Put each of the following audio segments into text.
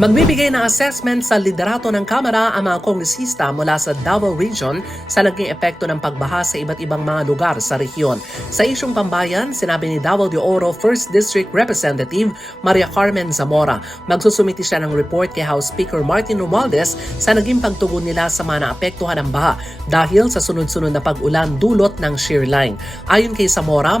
Magbibigay ng assessment sa liderato ng Kamara ang mga kongresista mula sa Davao Region sa naging epekto ng pagbaha sa iba't ibang mga lugar sa rehiyon. Sa isyong pambayan, sinabi ni Davao de Oro 1st District Representative Maria Carmen Zamora, magsusumiti siya ng report kay House Speaker Martin Romualdez sa naging pagtugon nila sa mga naapektuhan ng baha dahil sa sunod-sunod na pag-ulan dulot ng shear line. Ayon kay Zamora,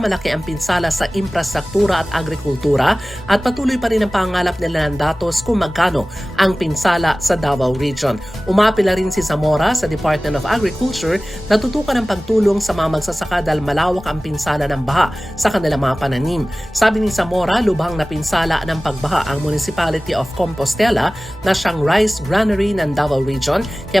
malaki ang pinsala sa infrastruktura at agrikultura at patuloy pa rin ang pangalap nila ng datos kung magkano ang pinsala sa Davao Region. Umapila rin si Zamora sa Department of Agriculture na tutukan ng pagtulong sa mga magsasaka dahil malawak ang pinsala ng baha sa kanilang mga pananim. Sabi ni Zamora, lubhang na pinsala ng pagbaha ang Municipality of Compostela na siyang rice granary ng Davao Region kaya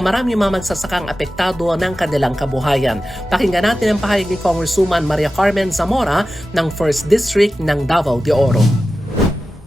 marami mga magsasakang apektado ng kanilang kabuhayan. Pakinggan natin ang pahayag ni Congresswoman Maria Carmen Zamora ng 1st District ng Davao de Oro.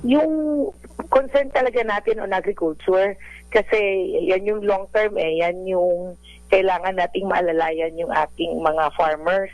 yung concern talaga natin on agriculture. Kasi yan yung long term eh, yan yung kailangan nating maalalayan yung ating mga farmers.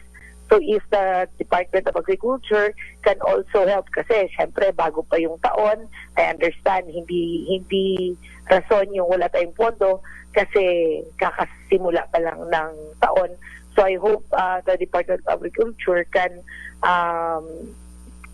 So if the Department of Agriculture can also help. Kasi syempre bago pa yung taon, I understand hindi hindi rason yung wala tayong pondo. Kasi kakasimula pa lang ng taon. So I hope uh, the Department of Agriculture can um,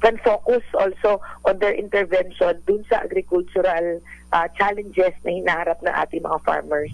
can focus also on their intervention dun sa agricultural uh, challenges na hinaharap ng ating mga farmers.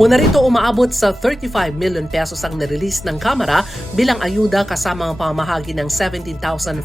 Una rito umaabot sa 35 million pesos ang nirelease ng Kamara bilang ayuda kasama ang pamahagi ng 17,500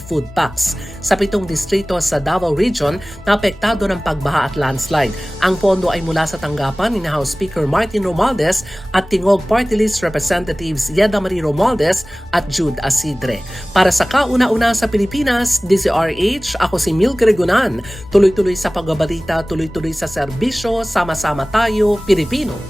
food packs sa pitong distrito sa Davao Region na apektado ng pagbaha at landslide. Ang pondo ay mula sa tanggapan ni House Speaker Martin Romualdez at Tingog Party List Representatives Yeda Marie Romualdez at Jude Asidre. Para sa kauna-una sa Pilipinas, DCRH, ako si Mil Gregunan. Tuloy-tuloy sa pagbabalita, tuloy-tuloy sa serbisyo, sama-sama tayo, final